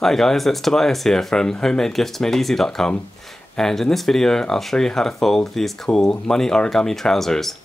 Hi guys, it's Tobias here from HomemadeGiftsMadeEasy.com and in this video I'll show you how to fold these cool money origami trousers.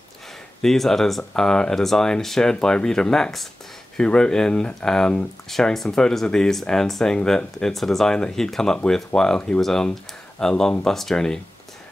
These are, des are a design shared by reader Max who wrote in um, sharing some photos of these and saying that it's a design that he'd come up with while he was on a long bus journey.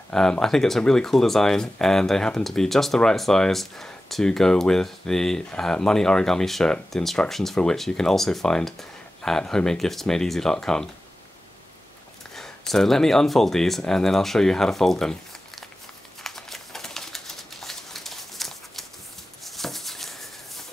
Um, I think it's a really cool design and they happen to be just the right size to go with the uh, money origami shirt, the instructions for which you can also find at homemadegiftsmadeeasy.com. So let me unfold these and then I'll show you how to fold them.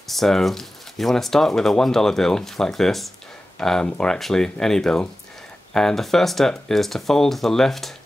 So you want to start with a $1 bill like this, um, or actually any bill, and the first step is to fold the left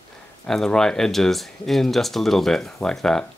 and the right edges in just a little bit like that.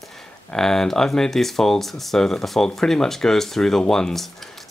And I've made these folds so that the fold pretty much goes through the ones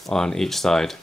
on each side.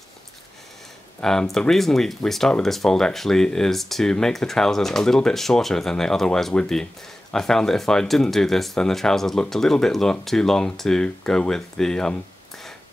Um, the reason we, we start with this fold actually is to make the trousers a little bit shorter than they otherwise would be. I found that if I didn't do this then the trousers looked a little bit lo too long to go with the um,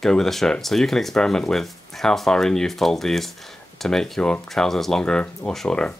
go with a shirt. So you can experiment with how far in you fold these to make your trousers longer or shorter.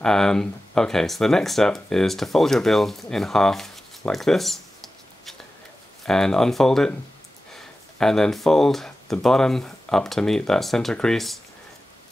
Um, okay, so the next step is to fold your bill in half like this and unfold it and then fold the bottom up to meet that center crease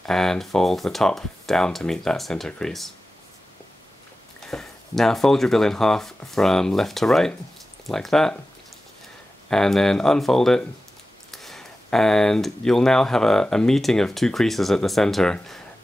and fold the top down to meet that center crease. Now fold your bill in half from left to right, like that, and then unfold it, and you'll now have a, a meeting of two creases at the center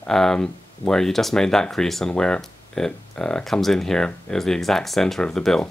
um, where you just made that crease and where it uh, comes in here is the exact center of the bill.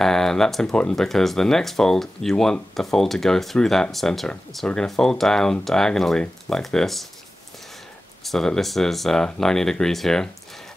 And that's important because the next fold, you want the fold to go through that center. So we're going to fold down diagonally like this, so that this is uh, 90 degrees here,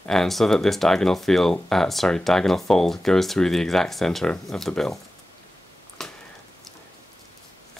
and so that this diagonal feel, uh, sorry, diagonal fold goes through the exact center of the bill.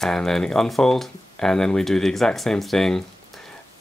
And then unfold, and then we do the exact same thing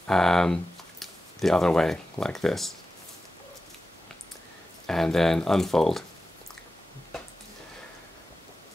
um, the other way, like this. And then unfold.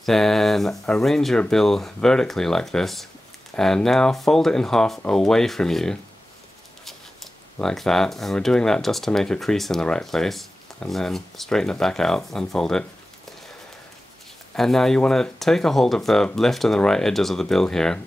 Then arrange your bill vertically like this and now fold it in half away from you like that and we're doing that just to make a crease in the right place and then straighten it back out, unfold it. And now you want to take a hold of the left and the right edges of the bill here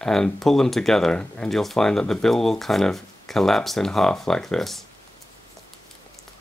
and pull them together and you'll find that the bill will kind of collapse in half like this.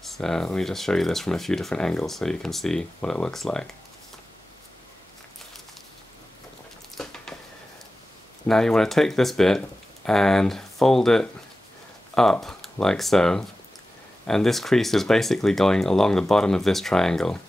So let me just show you this from a few different angles so you can see what it looks like. Now you want to take this bit and fold it up like so and this crease is basically going along the bottom of this triangle.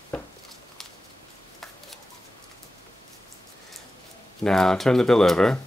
Now turn the bill over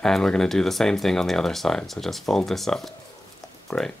and we're going to do the same thing on the other side so just fold this up. Great.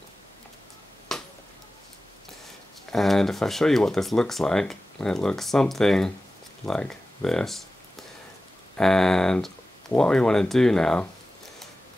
And if I show you what this looks like, it looks something like this. And what we want to do now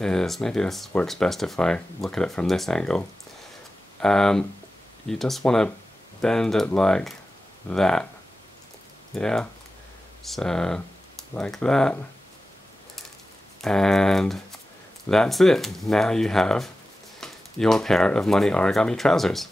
is, maybe this works best if I look at it from this angle. Um, you just want to bend it like that. Yeah? So, like that. And that's it. Now you have your pair of money origami trousers.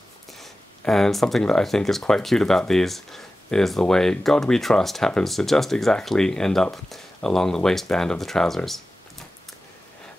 And something that I think is quite cute about these is the way God We Trust happens to just exactly end up along the waistband of the trousers.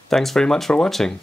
Thanks very much for watching.